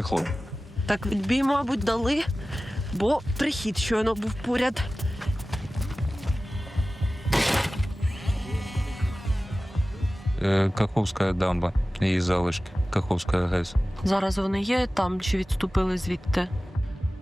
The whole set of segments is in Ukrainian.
Переход. Так відбій, мабуть, дали, бо прихід щойно був поряд. Е, Каховська дамба, її залишки. Каховська ГЕС. Зараз вони є там чи відступили звідти.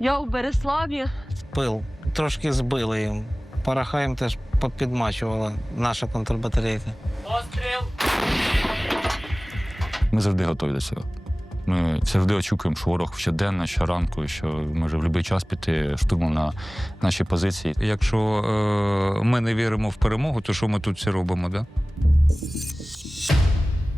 Я у Береславі. Пил. Трошки збили їм. Пороха їм теж попідмачувала наша контрбатарейка. Ми завжди готові до цього. Ми завжди очікуємо, що ворог щоденно, щоранку, що може в будь-який час піти штурмом на наші позиції. Якщо е, ми не віримо в перемогу, то що ми тут всі робимо, да?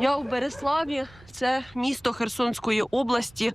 Я у Береславі. Це місто Херсонської області,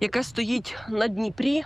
яке стоїть на Дніпрі,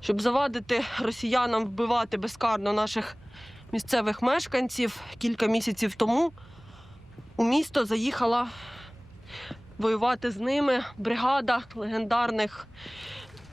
щоб завадити росіянам вбивати безкарно наших місцевих мешканців. Кілька місяців тому у місто заїхала воювати з ними бригада легендарних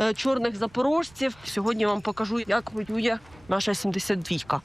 е, чорних запорожців. Сьогодні вам покажу, як воює наша 72-ка.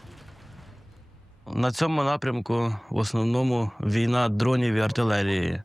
На цьому напрямку в основному війна дронів і артилерії.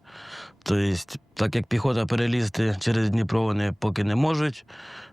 Тобто, так як піхота перелізти через Дніпро вони поки не можуть,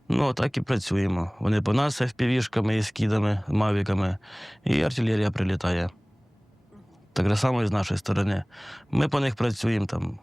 ну так і працюємо. Вони по нас FPV-шками і скидами, мавіками, і артилерія прилітає. Так само і з нашої сторони. Ми по них працюємо там.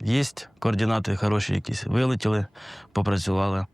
Є координати хороші якісь. Вилетіли, попрацювали.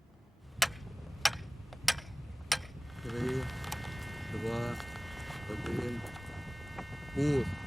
Три, два, один. Пуск.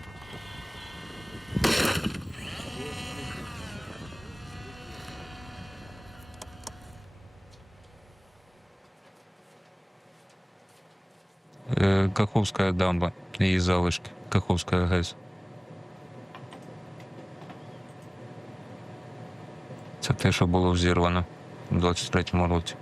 Каховська дамба, її залишки. Каховська ГЕС. Це те, що було зірвано у 23-му році.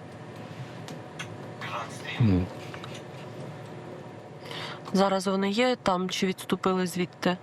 Зараз вони є там чи відступили звідти.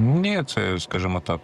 Ні, це, скажімо так,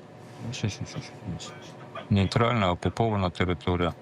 нейтральна окупована територія.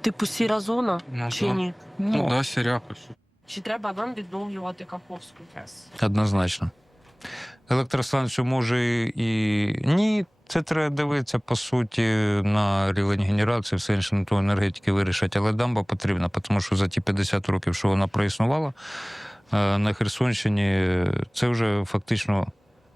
Типу сіра зона чи ні? Ну, Да, сіряка. Чи треба нам відновлювати Каховську ГЕС? Однозначно. Електростанцію може і ні. Це треба дивитися, по суті, на рівень генерації, все інше на то енергетики вирішать. Але дамба потрібна, тому що за ті 50 років, що вона проіснувала е, на Херсонщині, це вже фактично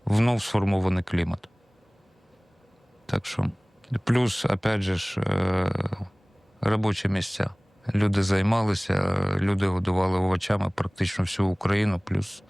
внов сформований клімат. Так що, плюс, опять же е, робочі місця. Люди займалися, люди годували овочами практично всю Україну, плюс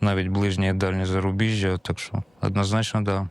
навіть ближнє і дальнє зарубіжжя. Так що однозначно, так. Да.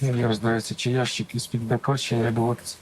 Мені роздається, чи ящик із-під БК, чи я доводиться.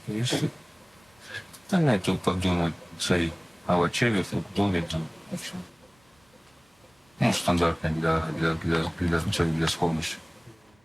Та не тут подумай, цей овочеві, фруктові там. Ну, стандартний для, для, для, для, для, для сховища.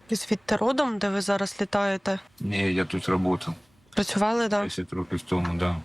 І звідти родом, де ви зараз літаєте? Ні, я тут працював Працювали, так? 10 років тому, так. Да.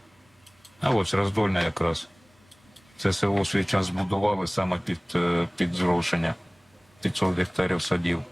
А ось роздольне якраз. Це село свій час збудували саме під, е, під зрошення. 500 гектарів садів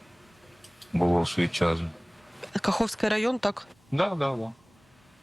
було в свій час. Каховський район, так? Да, да, да.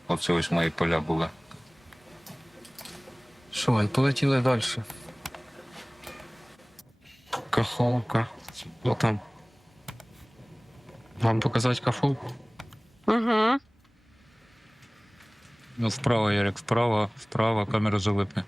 Оце ось мої поля були. Що, Вань, полетіли далі. Каховка. О там. Вам показати каховку? Угу. Ну, вправо, Ярик, вправо, вправо, камера залипне.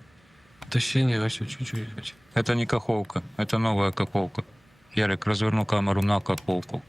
Та ще чуть-чуть. Это не каховка, это новая каховка. Ярик, разверну камеру на каховку.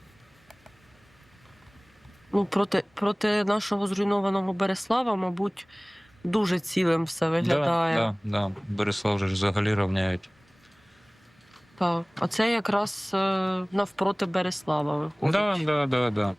Ну, проти, проти нашого зруйнованого Береслава, мабуть, дуже цілим все виглядає. Да, да, да. Береслав же ж взагалі рівняють. Так. А це якраз е, навпроти Береслава виходить. Да, да, да, да.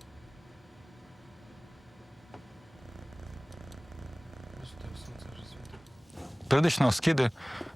Періодично скиди,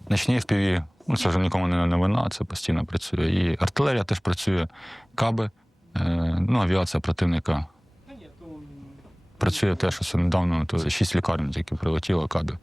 нічні FPV. Ну, це вже нікому не новина, це постійно працює. І артилерія теж працює, каби, е, ну, авіація противника. Працює теж, ось недавно то шість лікарень, які прилетіло каби.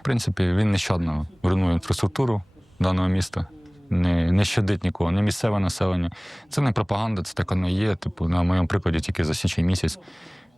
В принципі, він нещадно руйнує інфраструктуру даного міста, не, не щадить нікого, не місцеве населення. Це не пропаганда, це так воно є. Типу, на моєму прикладі тільки за січень місяць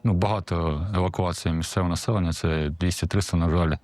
Ну, багато евакуацій місцевого населення, це 200-300, на жаль.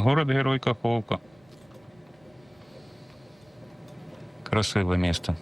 Город Герой Каховка. Красиве місто.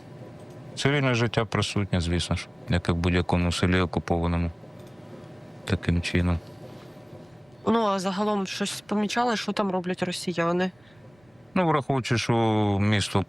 Цивільне життя присутнє, звісно ж, як і в будь-якому селі окупованому. Таким чином. Ну а загалом щось помічали, що там роблять росіяни. Ну, враховуючи, що місто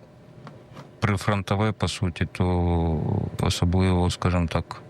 прифронтове, по суті, то особливо, скажімо так,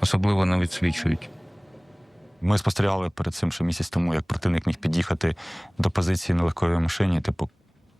особливо не відсвічують. Ми спостерігали перед цим, що місяць тому, як противник міг під'їхати до позиції на легковій машині, типу,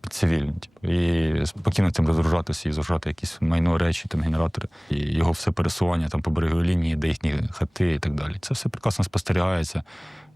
цивільні, типу, і спокійно цим розгружатися і згружати якісь майно, речі, там, генератори, і його все пересування там по береговій лінії, де їхні хати і так далі. Це все прекрасно спостерігається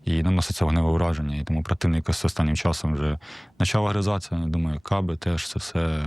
і наноситься вогневе ураження. І тому противник з останнім часом вже почав агризатися. Думаю, каби теж це все е,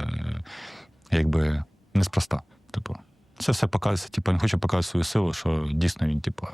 якби неспроста. Типу, це все показує, типу, він хоче показати свою силу, що дійсно він, типу,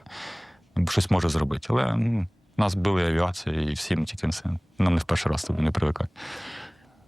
щось може зробити. Але ну, нас били авіація і всім тільки це нам не в перший раз тобі не привикати.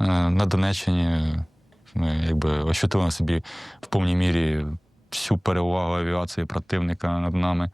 Е, На Донеччині ми якби ощутили собі в повній мірі всю перевагу авіації противника над нами.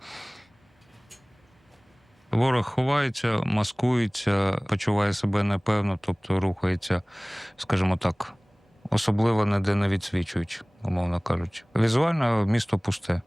Ворог ховається, маскується, почуває себе непевно, тобто рухається, скажімо так, особливо ніде не відсвічуючи, умовно кажучи. Візуально місто пусте.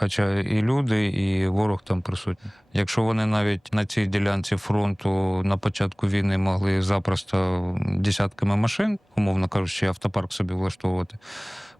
Хоча і люди, і ворог там присутні. Якщо вони навіть на цій ділянці фронту на початку війни могли запросто десятками машин, умовно кажучи, автопарк собі влаштовувати,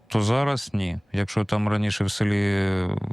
то зараз ні. Якщо там раніше в селі,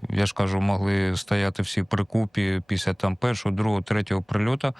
я ж кажу, могли стояти всі прикупі після там першого, другого, третього прильоту,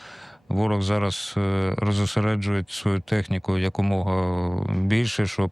ворог зараз е, розосереджує свою техніку якомога більше, щоб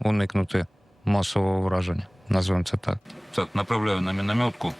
уникнути масового враження. Назвемо це так. Так, направляю на мінометку,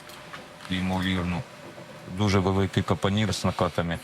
ймовірно. Дуже великий капанір з накатами.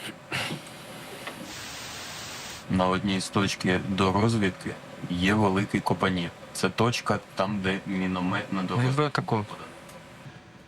На одній з точки до розвідки є великий копанір. Це точка там, де мінометна дорога. таку.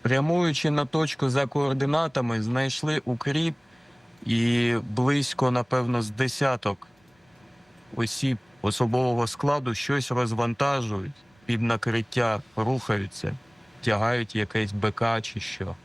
Прямуючи на точку за координатами, знайшли укріп і близько, напевно, з десяток осіб особового складу щось розвантажують під накриття, рухаються, тягають якесь БК чи що.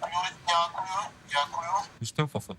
Дякую, дякую. Що фото?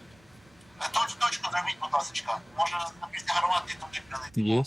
Точку зробіть, будь ласка. Може, після гармати туди прилетить. Є.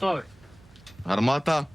Готовий. Гармата.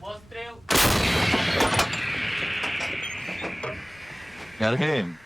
Постріл. Сергеєм.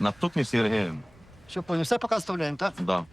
Наступний Сергеєм. Що понял, все поки оставляємо, так? Да.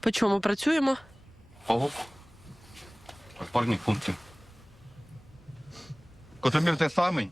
По чому працюємо? Ого. Опорних пунктів. Котомір той самий?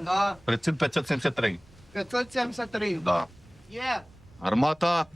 Да. Приціл 573. 573. Да. Є. Гармата.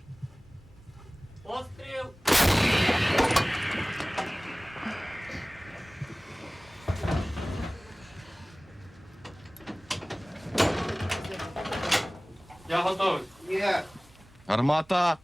Я готовий. Є. Гармата.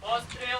Постріл.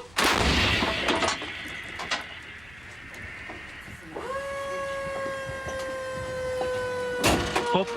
Стоп.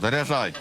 Заряджай.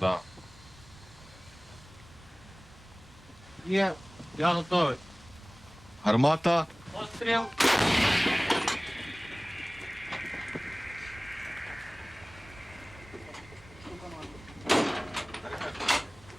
Да. Є. Я готовий. Гармата. Постріл.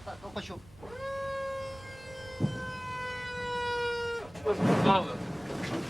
Так, ну почув.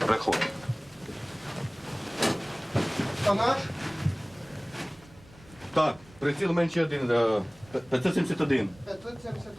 Приход. Та наш? Так, приціл менше один. е, 571. 571.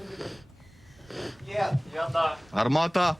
Є, я так. Гармата.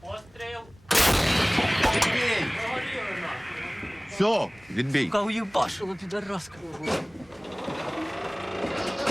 Постріл. Відбій. Все, відбій. Сука, уїбашило, підараска.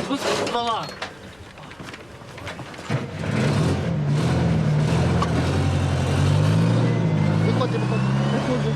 Пусти ствола. Виходи, виходи. Виходи.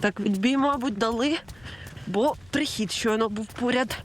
Так відбій, мабуть, дали бо прихід щойно був поряд.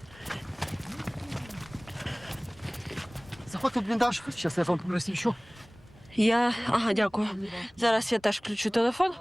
Заходьте в бліндаж, зараз я вам просвічу. Я. Ага, дякую. Зараз я теж включу телефон.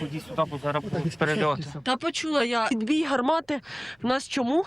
Ході сюди, бо зараз будуть перельоти. Та почула я. Відбій гармати. В нас чому?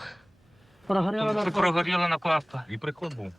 Прогоріла на Прогоріла на. І приклад був.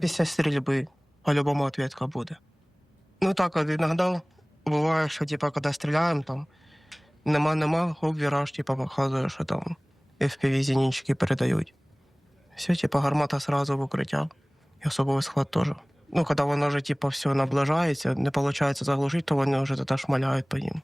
Після стрільби по-любому ответка буде. Ну так, от іноді буває, що типа, коли стріляємо, там нема-нема, хоп, віраж, типа, показує, що там FPV зенітчики передають. Все, типа, гармата сразу в укриття. І особовий схват теж. Ну, коли воно вже типа, все наближається, не виходить заглушити, то вони вже тоді шмаляють по ним.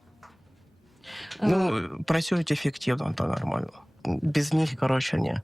Ну, працюють ефективно, то нормально. Без них, коротше, ні.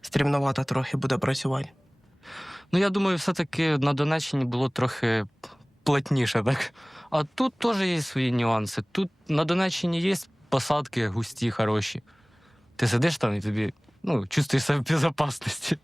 Стрімновато трохи буде працювати. Ну, я думаю, все-таки на Донеччині було трохи плотніше, так? А тут теж є свої нюанси. Тут на Донеччині є посадки густі, хороші. Ти сидиш там і тобі ну, чувствуєш себе в безпечності.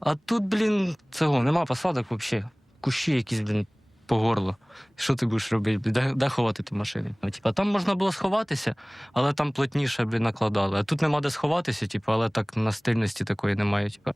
А тут, блін, цього нема посадок взагалі. Кущі якісь, блін, по горло. Що ти будеш робити? Де, де ховати ті машини? Ну, типа, там можна було сховатися, але там плотніше блін, накладали. А тут нема де сховатися, типу, але так на стильності такої немає. Типу.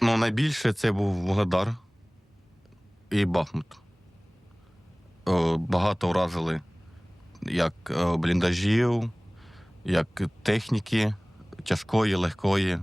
Ну, найбільше це був Вугледар і Бахмут. О, Багато вразили як е, бліндажів, як техніки тяжкої, легкої,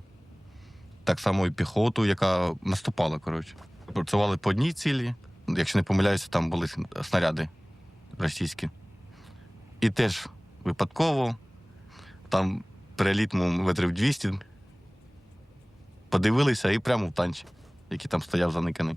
так само і піхоту, яка наступала, коротше. Працювали по одній цілі. Якщо не помиляюся, там були снаряди російські. І теж випадково, там переліт метрів 200, подивилися і прямо в танчі, який там стояв заниканий.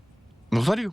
Ну, згорів.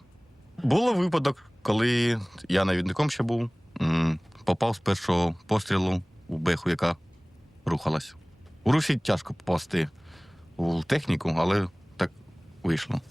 Було випадок, коли я навідником ще був, попав з першого пострілу у беху, яка рухалась. У русі тяжко попасти у техніку, але так вийшло.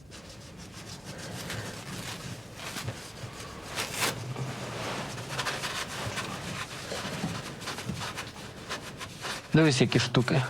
Дивись, які штуки.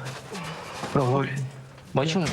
Проголі. Бачив?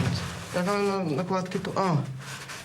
Так, а на накладки то. А,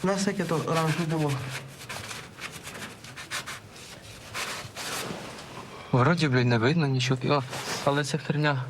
на всяке то раніше було. Вроді, блін, не видно нічого. О, але це херня.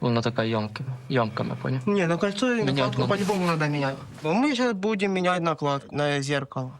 Вона така ямка, ямками, поняв? Не, на кольцо и Менять накладку надо. по-любому надо менять. Мы сейчас будем менять наклад на зеркало.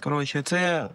Короче, це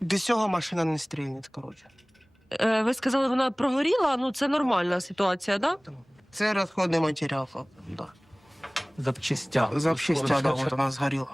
без цього машина не стрільне, короче. Е, ви сказали, вона прогоріла. Ну, це нормальна ситуація, так? Да? Це розходний матеріал. Да. Запчастя. Запчастя, да, от вона згоріла.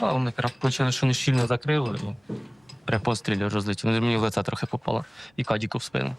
А вони почали, що не щільно закрили. І при пострілі розлетіли. Мені в лице трохи попало. І кадіку в спину.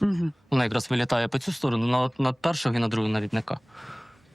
Угу. Вона якраз вилітає по цю сторону, на, на першого і на другого навідника.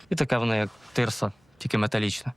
І таке вона, як тирса, тільки металічна.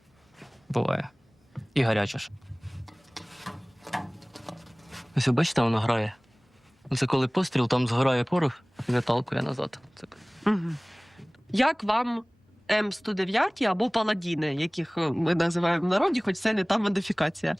Буває. І гаряча ж. Ось ви бачите, воно грає. Це коли постріл, там згорає порох і виталкує назад. Це Угу. Як вам М109 або паладіни, яких е, ми називаємо в народі, хоч це не та модифікація?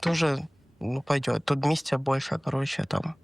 Тоже, ну, пойдет. Тут місця більше, короче, там.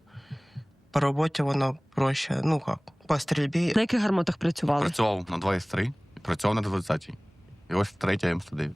По роботі воно проще. Ну як, по стрільбі. На яких гарматах працювали? Працював на 2С3, працював на 20 І ось третя М109.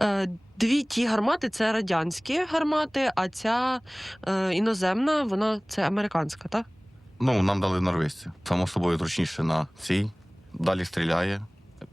Е, Дві ті гармати це радянські гармати, а ця е, іноземна, вона це американська, так? Ну, нам дали норвежці. Само собою зручніше на цій. Далі стріляє.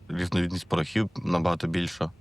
Різновідність порохів набагато більша.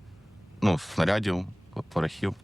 Ну, снарядів, порохів.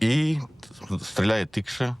І стріляє тикше.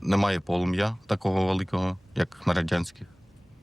Немає полум'я такого великого, як на радянських.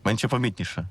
Менше помітніше.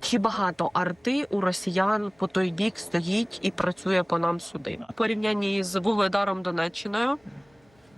Чи багато арти у росіян по той бік стоїть і працює по нам сюди? В порівнянні з Вугледаром Донеччиною.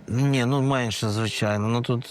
Ні, ну менше, звичайно. Ну тут,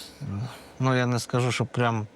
ну я не скажу, що прям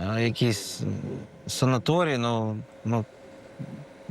е, якісь санаторії, ну, ну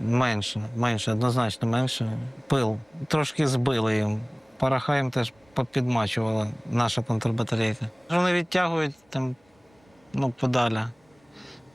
менше, менше, однозначно менше. Пил. Трошки збили їм. Параха їм теж попідмачувала наша контрбатарейка. Вони відтягують там, ну, подалі.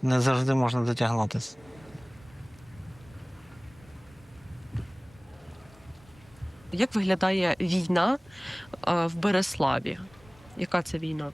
Не завжди можна дотягнутися. Як виглядає війна е, в Береславі? Яка це війна?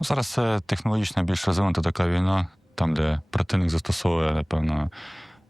Ну, зараз це технологічно більш розвинута така війна, там, де противник застосовує, напевно,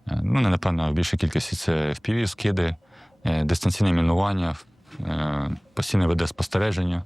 ну не напевно, в більшій кількості це FPV, скиди, е, дистанційне мінування, е, постійно веде спостереження.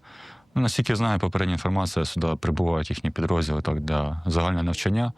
Ну, наскільки я знаю, попередня інформація, сюди прибувають їхні підрозділи так, для загального навчання.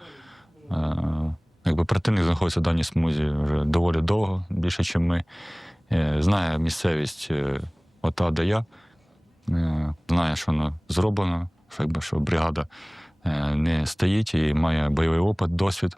Е, Якби противник знаходиться в даній смузі вже доволі довго, більше, ніж ми. Е, Знає місцевість е, ота, де я. Е, знає, що воно зроблено, що, якби, що бригада е, не стоїть і має бойовий опит, досвід,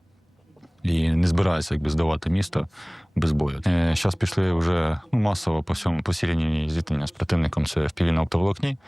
і не збирається якби, здавати місто без бою. Зараз пішли вже ну, масово по всьому посілені зіткнення з противником це в піві на оптоволокні.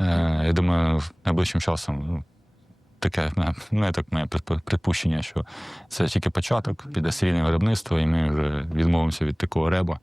Е, Я думаю, найближчим часом ну, таке ну, так моє припущення, що це тільки початок, піде серійне виробництво, і ми вже відмовимося від такого реба.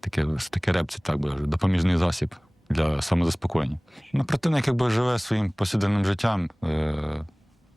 Таке, таке реб це так би вже допоміжний засіб для самозаспокоєння. Ну, противник якби живе своїм повсякденним життям. Е,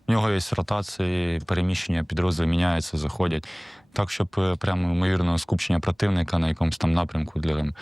в нього є ротації, переміщення, підрозділи міняються, заходять. Так, щоб е, прямо ймовірно скупчення противника на якомусь там напрямку для там,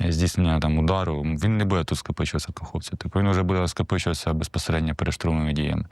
е, здійснення там удару, він не буде тут скопичуватися каховці. Тобто він вже буде скопичуватися безпосередньо перед штурмовими діями.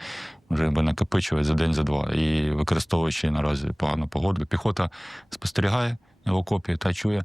Вже буде накопичувати за день, за два. І використовуючи наразі погану погоду, піхота спостерігає в окопі та чує.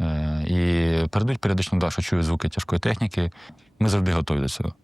Е, І передають періодично да, що чує звуки тяжкої техніки. Ми завжди готові до цього.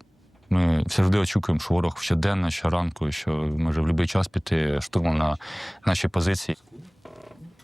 Ми завжди очікуємо, що ворог щоденно, щоранку, що може в будь-який час піти штурмом на наші позиції.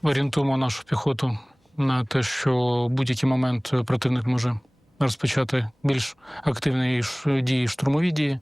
орієнтуємо нашу піхоту на те, що в будь-який момент противник може розпочати більш активні дії, штурмові дії.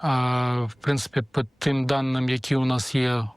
А в принципі, по тим даним, які у нас є,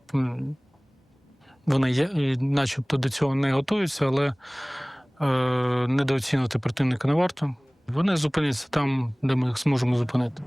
вони є, начебто до цього не готуються, але е, недооцінювати противника не варто. Вони зупиняться там, де ми їх зможемо зупинити.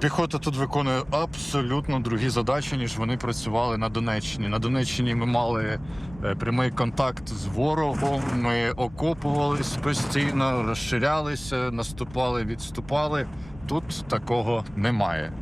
Піхота тут виконує абсолютно другі задачі, ніж вони працювали на Донеччині. На Донеччині ми мали е, прямий контакт з ворогом. Ми окопувались постійно, розширялися, наступали, відступали. Тут такого немає.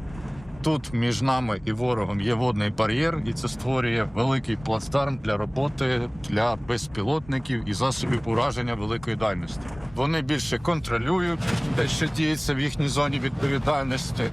Тут між нами і ворогом є водний бар'єр, і це створює великий плацдарм для роботи для безпілотників і засобів ураження великої дальності. Вони більше контролюють те, що діється в їхній зоні відповідальності,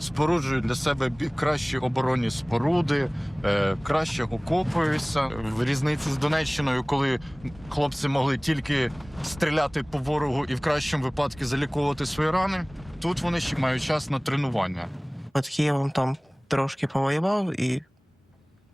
споруджують для себе кращі оборонні споруди, е, краще окопуються. В різниці з Донеччиною, коли хлопці могли тільки стріляти по ворогу і в кращому випадку заліковувати свої рани. Тут вони ще мають час на тренування. Під Києвом там трошки повоював і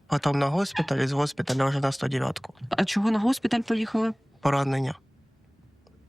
потім на госпіталь, і з госпіталя вже на 109-ку. А чого на госпіталь поїхали? Поранення.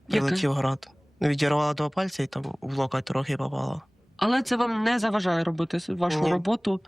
Прилетів град. Відірвала два пальці і там в локоть трохи попало. Але це вам не заважає робити вашу Ні. роботу.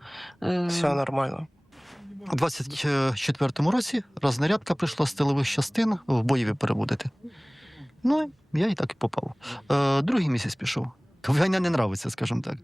Е, Все нормально. У 24-му році рознарядка прийшла з тилових частин в бойові переводити. Ну, я і так і попав. Е, другий місяць пішов. Війна не нравиться, скажімо так.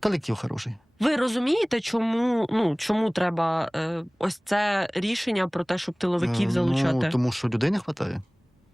Колектив хороший. Ви розумієте, чому, ну, чому треба е, ось це рішення про те, щоб тиловиків Е, залучати? Ну, тому що людей не вистачає.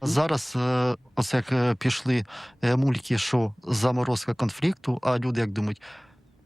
Зараз, е, оце як е, пішли е, мульки, що заморозка конфлікту, а люди як думають,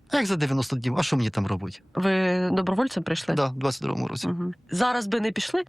а як за 90 днів, а що мені там робити? Ви добровольцем прийшли? Так, да, в 22-му році. Угу. Зараз би не пішли?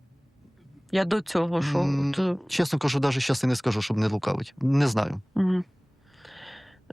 Я до цього, що. М, е, Чесно кажу, навіть зараз і не скажу, щоб не лукавить. Не знаю. Мгм.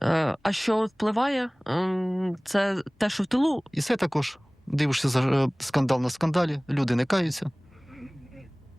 Е, А що впливає? Ем, Це те, що в тилу. І це також. Дивишся за е, скандал на скандалі, люди не каються.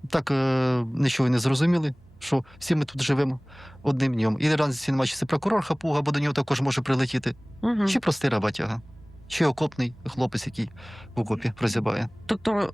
Так е, нічого не зрозуміли, що всі ми тут живемо одним днем. І разниці немає, чи це прокурор хапуга, бо до нього також може прилетіти, Угу. чи простий роботяга, чи окопний хлопець, який в окопі прозябає. Тобто,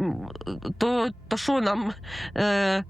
то, то що нам? Е,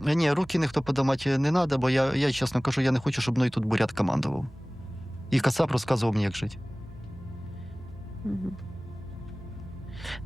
Ні, руки ніхто подамати не треба, бо я, я чесно кажу, я не хочу, щоб мною тут бурят командував. І Кацап розказував мені, як жити.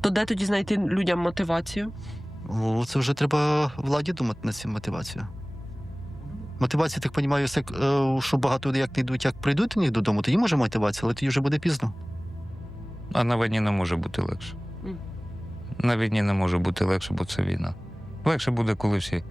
То де тоді знайти людям мотивацію? О, це вже треба владі думати над цим мотивацією. Мотивація, так розумію, е, що багато людей як не йдуть, як прийдуть до них додому, тоді може мотивація, але тоді вже буде пізно. А на війні не може бути легше. На війні не може бути легше, бо це війна. Легше буде, коли всі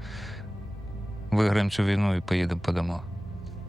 виграємо цю війну і поїдемо по домах.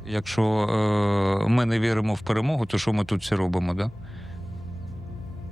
Якщо е, ми не віримо в перемогу, то що ми тут всі робимо, да?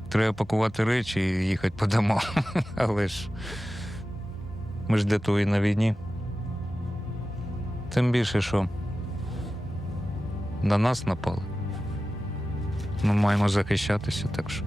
Треба пакувати речі і їхати по домах. Але ж ми ж для того і на війні. Тим більше, що на нас напали. Ми маємо захищатися, так що.